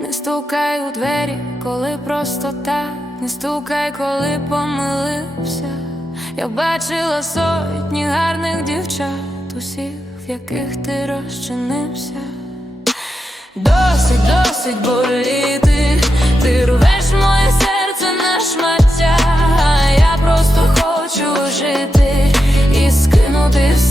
Не стукай у двері, коли просто так, не стукай, коли помилився. Я бачила сотні гарних дівчат, усіх, в яких ти розчинився. Досить, досить боліти,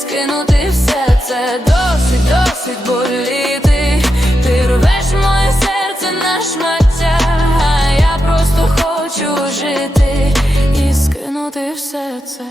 скинути все це, досить, досить боліти, ти рвеш моє серце на шмаття, а я просто хочу жити і скинути все це.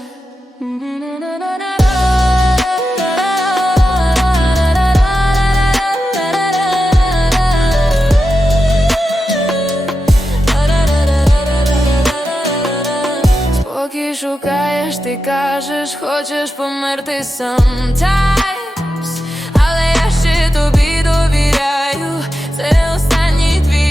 Шукаєш, ти кажеш, хочеш померти sometimes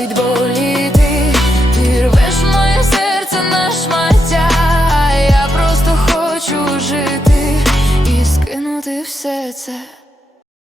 мусить боліти, я просто хочу жити і скинути все це.